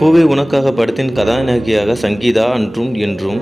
பூவே உனக்காக படத்தின் கதாநாயகியாக சங்கீதா அன்றும் என்றும்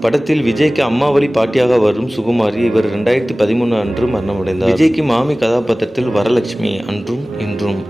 படத்தில் விஜய்க்கு அம்மாவளி பாட்டியாக வரும் சுகுமாரி இவர் ரெண்டாயிரத்தி பதிமூணு அன்று மரணமடைந்தார். விஜய்க்கு மாமி கதாபாத்திரத்தில் வரலட்சுமி அன்றும் இன்றும்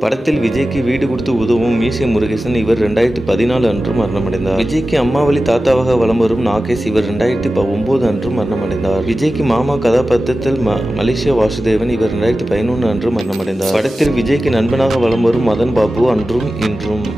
படத்தில் விஜய்க்கு வீடு கொடுத்து உதவும் மீசை முருகேசன் இவர் ரெண்டாயிரத்தி பதினாலு அன்று மரணமடைந்தார். விஜய்க்கு அம்மாவளி தாத்தாவாக வலம் வரும் நாகேஷ் இவர் ரெண்டாயிரத்தி ஒன்பது அன்று மரணமடைந்தார். விஜய்க்கு மாமா கதாபாத்திரத்தில் மலேசியா வாசுதேவன் இவர் ரெண்டாயிரத்தி பதினொன்று அன்று மரணமடைந்தார். படத்தில் விஜய்க்கு நண்பனாக வலம் வரும் மதன் பாபு அன்றும் இன்றும்.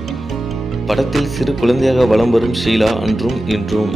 படத்தில் சிறு குழந்தையாக வலம் வரும் ஷீலா அன்றும் இன்றும்.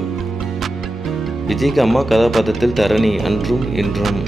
விஜய்க்கு அம்மா கதாபாத்திரத்தில் தரணி அன்றும் இன்றும்.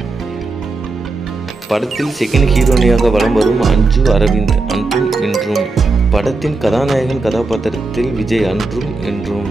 படத்தில் செகண்ட் ஹீரோனியாக வலம் வரும் அஞ்சு அரவிந்த் அன்றும் என்றும். படத்தின் கதாநாயகன் கதாபாத்திரத்தில் விஜய் அன்றும் என்றும்.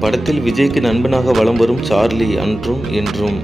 படத்தில் விஜய்க்கு நண்பனாக வலம் வரும் சார்லி அன்றும் என்றும்.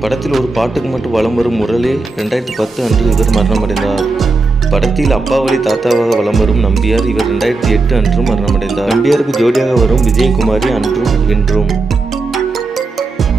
படத்தில் ஒரு பாட்டுக்கு மட்டும் வலம் வரும் முரளி ரெண்டாயிரத்தி பத்து அன்று இவர் மரணமடைந்தார். படத்தில் அப்பாவளி தாத்தாவாக வலம் வரும் நம்பியார் இவர் ரெண்டாயிரத்தி எட்டு அன்றும் மரணமடைந்தார். நம்பியாருக்கு ஜோடியாக வரும் விஜயகுமாரி அன்றும் என்றும்.